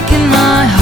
breaking my heart.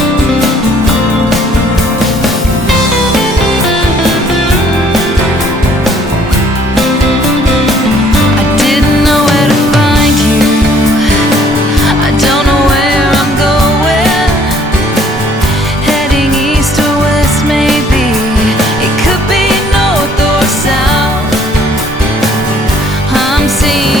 see.